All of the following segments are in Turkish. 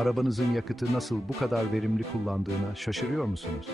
arabanızın yakıtı nasıl bu kadar verimli kullandığına şaşırıyor musunuz?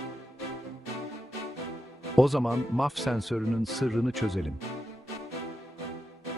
O zaman MAF sensörünün sırrını çözelim.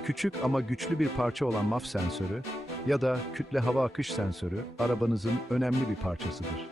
Küçük ama güçlü bir parça olan MAF sensörü ya da kütle hava akış sensörü arabanızın önemli bir parçasıdır.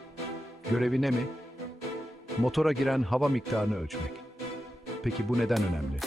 Görevi ne mi? Motora giren hava miktarını ölçmek. Peki bu neden önemli?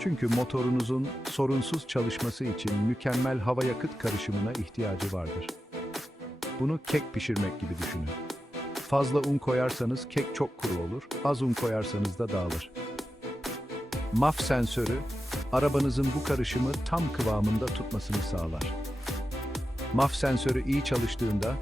Çünkü motorunuzun sorunsuz çalışması için mükemmel hava yakıt karışımına ihtiyacı vardır. Bunu kek pişirmek gibi düşünün. Fazla un koyarsanız kek çok kuru olur, az un koyarsanız da dağılır. MAF sensörü, arabanızın bu karışımı tam kıvamında tutmasını sağlar. MAF sensörü iyi çalıştığında,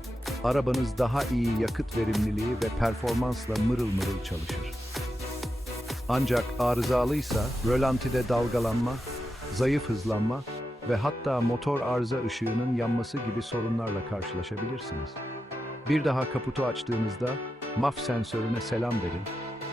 arabanız daha iyi yakıt verimliliği ve performansla mırıl mırıl çalışır. Ancak arızalıysa rölantide dalgalanma, zayıf hızlanma ve hatta motor arıza ışığının yanması gibi sorunlarla karşılaşabilirsiniz. Bir daha kaputu açtığınızda MAF sensörüne selam verin,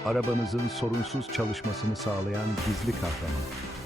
arabanızın sorunsuz çalışmasını sağlayan gizli kahraman.